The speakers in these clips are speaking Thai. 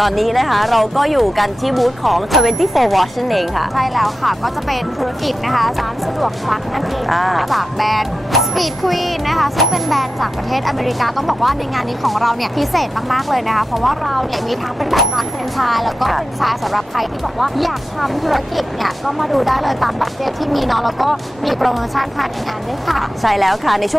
ตอนนี้นะคะเราก็อยู่กันที่บูธของ 24 Wash นั่นเองค่ะ ใช่แล้วค่ะก็จะเป็นธุรกิจนะคะร้านสะดวกซักนั่นเองอ่า จากแบรนด์ Speed Queen นะคะซึ่งเป็นแบรนด์จากประเทศอเมริกาต้องบอกว่าในงานนี้ของเราเนี่ยพิเศษมากๆเลยนะคะ เพราะว่าเราเนี่ยมีทั้งเป็นแบบ non-franchise แล้วก็ค่ะ เป็นไชส์สำหรับใครที่บอกว่าอยากทำธุรกิจเนี่ยก็มาดูได้เลยตาม budget ที่มีเนาะแล้วก็มีโปรโมชั่นภายในงานด้วยค่ะ ใช่แล้วค่ะ ในช่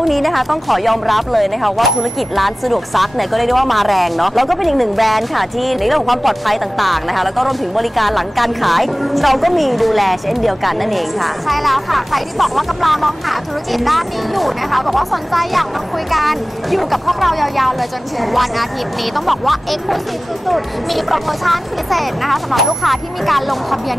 วงนี้นะคะต้องขอยอมรับเลยนะคะว่าธุรกิจร้านสะดวกซักเนี่ยก็เรียกได้ว่ามาแรงเนาะแล้วก็เป็นอีกหนึ่งแบรนด์ค่ะที่ในเรื่องของความปลอดภัยต่างๆนะคะแล้วก็รวมถึงบริการหลังการขาย เราก็มีดูแลเช่นเดียวกันนั่นเองค่ะ ใช่แล้วค่ะ ใครที่บอกว่ากำลังมองหาธุรกิจด้านนี้อยู่นะคะ บอกว่าสนใจอยากมาคุยกัน อยู่กับพวกเรายาวๆ เลยจนถึงวันอาทิตย์นี้ต้องบอกว่า exclusive สุดๆมีโปรโมชั่นพิเศษนะคะสำหรับลูกค้าที่มีการลงทะเบียน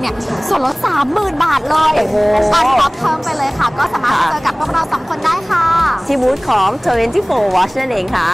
เนี่ยส่วนลด 30,000 บาทเลยโอ้โห on top เพิ่มไปเลยค่ะ ก็สามารถค่ะเจอกับพวกเราสองคนได้ค่ะ ที่บูธของ 24 Wash นั่นเองค่ะ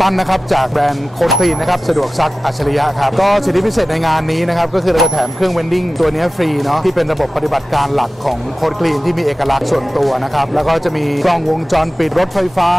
ปั้นนะครับจากแบรนด์ Code Clean นะครับสะดวกซักอัจฉริยะครับก็สิทธิพิเศษในงานนี้นะครับก็คือเราจะแถมเครื่อง vending ตัวนี้ฟรีเนาะที่เป็นระบบปฏิบัติการหลักของ Code Clean ที่มีเอกลักษณ์ส่วนตัวนะครับแล้วก็จะมีกล้องวงจรปิดรถไฟฟ้า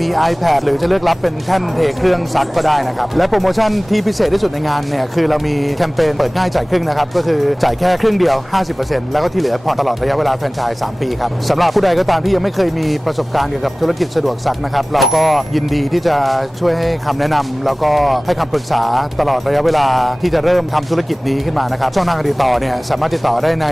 มี iPad หรือจะเลือกรับเป็นแท่นเทเครื่องซักก็ได้นะครับและโปรโมชั่นที่พิเศษที่สุดในงานเนี่ยคือเรามีแคมเปญเปิดง่ายจ่ายครึ่งนะครับก็คือจ่ายแค่ครึ่งเดียว 50%แล้วก็ที่เหลือผ่อนตลอดระยะเวลาแฟรนไชส์3ปีครับสำหรับผู้ใดก็ตามที่ยังไม่เคยมีประสบการณ์เกี่ยวกับธุรกิจสะดวกซักนะครับเราก็ยินดีที่จะช่วยให้คำแนะนำแล้วก็ให้คำปรึกษาตลอดระยะเวลาที่จะเริ่มทำธุรกิจนี้ขึ้นมานะครับ ช่องทางการติดต่อเนี่ยสามารถติดต่อได้ใน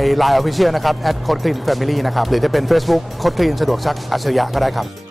Line Official นะครับ c o d e c l e a n Family นะครับ หรือจะเป็น Facebook c o d e c l e a n สะดวกซักอัจฉริยะก็ได้ครับ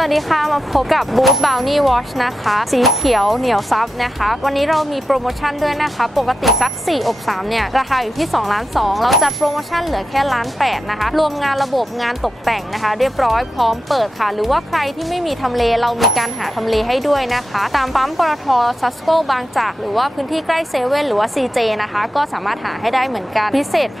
วัสดีค่ะ มาพบกับบูธ Brownie Watch นะคะ สีเขียวเหนียวซับนะคะ วันนี้เรามีโปรโมชั่นด้วยนะคะ ปกติซัก 4 อบ 3 เนี่ย ราคาอยู่ที่2ล้าน2เราจัดโปรโมชั่นเหลือแค่ล้าน8นะคะ รวมงานระบบงานตกแต่งนะคะ เรียบร้อยพร้อมเปิดค่ะ หรือว่าใครที่ไม่มีทำเลเรามีการหาทำเลให้ด้วยนะคะ ตามปั๊มปตทซัสโกบางจาก หรือว่าพื้นที่ใกล้เซเว่นหรือว่า CJ นะคะ ก็สามารถหาให้ได้เหมือนกันพิเศษภ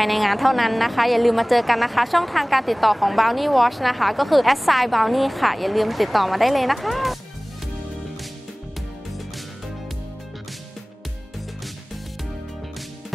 ายในงานเท่านั้นนะคะอย่าลืมมาเจอกันนะคะ ช่องทางการติดต่อของ Brownie Wash นะคะก็คือ a s s i g n b o w n ค่ะอย่าลืมติดต่อมาได้เลยนะคะ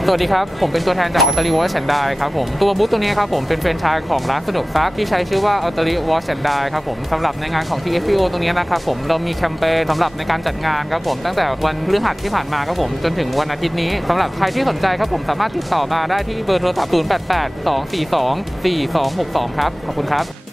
สวัสดีครับ ผมเป็นตัวแทนจาก Otteri Wash & Dry ครับผมตัวบูธตัวนี้ครับผมเป็นแฟรนไชส์ของร้านสะดวกซักที่ใช้ชื่อว่า Otteri Wash & Dry ครับผมสำหรับในงานของ TFBO ตรงนี้นะครับผมเรามีแคมเปญสำหรับในการจัดงานครับผมตั้งแต่วันพฤหัสที่ผ่านมาครับผมจนถึงวันอาทิตย์นี้สำหรับใครที่สนใจครับผมสามารถติดต่อมาได้ที่เบอร์โทรศัพท์ 088 242 4262 ครับขอบคุณครับ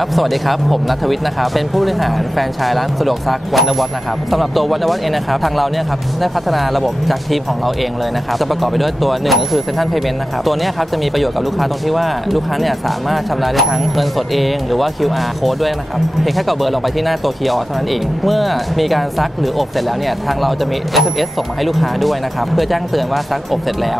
ครับ สวัสดีครับ ผมนัทวิทย์นะครับ เป็นผู้บริหารแฟรนไชส์ร้านสะดวกซักวันนวัตนะครับสำหรับตัววันนวัตเองนะครับ ทางเราเนี่ยครับได้พัฒนาระบบจากทีมของเราเองเลยนะครับ จะประกอบไปด้วยตัวหนึ่งก็คือเซ็นทรัลเพย์เมนต์นะครับ ตัวนี้ครับจะมีประโยชน์กับลูกค้าตรงที่ว่าลูกค้าเนี่ยสามารถชำระได้ทั้งเงินสดเอง หรือว่า QR code ด้วยนะครับ เพียงแค่กดเบอร์ลงไปที่หน้าตัว QR เท่านั้นเอง เมื่อมีการซักหรืออบเสร็จแล้วเนี่ย ทางเราจะมี SMS ส่งมาให้ลูกค้าด้วยนะครับ เพื่อแจ้งเตือนว่าซักอบเสร็จแล้ว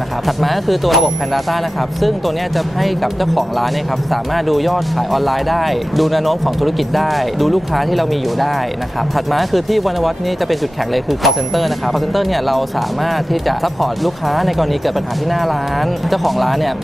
นะครับถัดมาก็คือตัวระบบ Pan Data นะครับซึ่งตัวนี้จะให้กับเจ้าของร้านเนี่ยครับสามารถดูยอดขายออนไลน์ได้ดูแนวโน้มของธุรกิจได้ ดูลูกค้าที่เรามีอยู่ได้นะครับถัดมาคือที่วนาวัฒน์นี่จะเป็นจุดแข็งเลยคือ call center นะครับ call center เนี่ยเราสามารถที่จะ support ลูกค้าในกรณีเกิดปัญหาที่หน้าร้าน เจ้าของร้านเนี่ย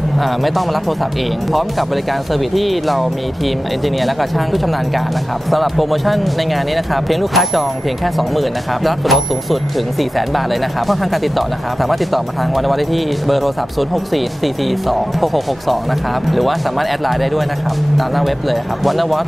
ไม่ต้องมารับโทรศัพท์เอง พร้อมกับบริการ service ที่เรามีทีม engineer และก็ช่างผู้ชำนาญการนะครับสำหรับโปรโมชั่นในงานนี้นะครับเพียงลูกค้าจองเพียงแค่ 20,000นะครับรับส่วนลดสูงสุดถึง 400,000 บาทเลยนะครับช่องทางการติดต่อนะครับสามารถติดต่อมาทางวนาวัฒน์ได้ที่เบอร์โทรศัพท์ 064 442 6662 นะครับหรือว่าสามารถแอดไลน์ได้ด้วยนะครับตามหน้าเว็บเลยครับ w a n a w a t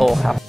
co ครับ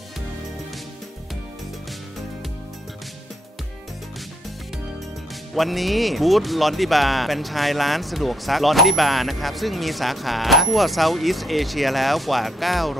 วันนี้บูธ LaundryBar เป็นแฟรนไชส์ร้านสะดวกซัก LaundryBar นะครับ ซึ่งมีสาขาทั่ว Southeast Asia แล้วกว่า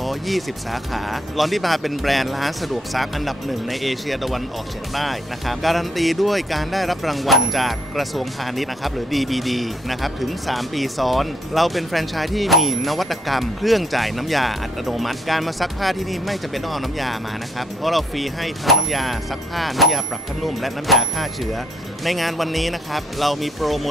920 สาขา LaundryBar เป็นแบรนด์ร้านสะดวกซักอันดับหนึ่งในเอเชียตะวันออกเฉียงใต้นะครับการันตีด้วยการได้รับรางวัลจากกระทรวงพาณิชย์นะครับหรือ DBD นะครับถึง 3 ปีซ้อน เราเป็นแฟรนไชส์ที่มีนวัตกรรม เครื่องจ่ายน้ำยาอัตโนมัติ การมาซักผ้าที่นี่ไม่จำเป็นต้องเอาน้ำยามานะครับเพราะเราฟรีให้ทั้งน้ำยาซักผ้าน้ำยาปรับผ้านุ่มและน้ำยาฆ่าเชื้อ ในงานวันันี้นะครับเรามีโปรโม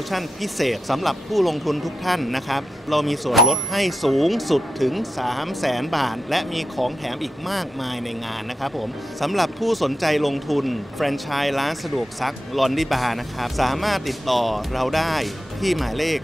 ชั่นพิเศษสำหรับผู้ลงทุนทุกท่านนะครับ เรามีส่วนลดให้สูงสุดถึง 3 0 0แสนบาท และมีของแถมอีกมากมายในงานนะครับผมสำหรับผู้สนใจลงทุน แฟรนไชส์ร้านสะดวกซัก LaundryBar นะครับ สามารถติดต่อเราได้ที่หมายเลข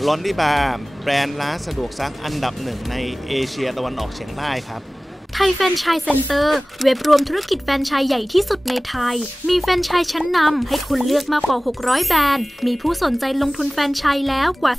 0926754455 LaundryBar แบรนด์ร้านสะดวกซักอันดับหนึ่งในเอเชียตะวันออกเฉียงใต้ครับ ไทยแฟรนไชส์เซ็นเตอร์ เว็บรวมธุรกิจแฟรนไชส์ใหญ่ที่สุดในไทย มีแฟรนไชส์ชั้นนำให้คุณเลือกมากกว่า 600 แบรนด์ มีผู้สนใจลงทุนแฟรนไชส์แล้วกว่า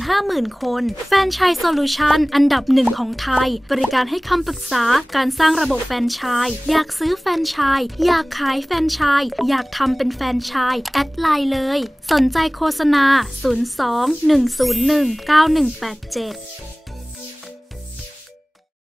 350,000 คน แฟรนไชส์ solution อันดับหนึ่งของไทย บริการให้คำปรึกษาการสร้างระบบแฟรนไชส์อยากซื้อแฟรนไชส์อยากขายแฟรนไชส์อยากทำเป็นแฟนชส์แอดไลน์เลย สนใจโฆษณา 02 101 9187